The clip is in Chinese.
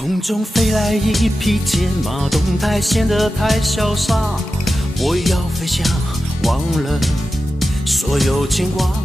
空中飞来一匹剑马，动态显得太潇洒。我要飞翔，忘了所有牵挂。